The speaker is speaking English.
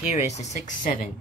Here is the 6-7.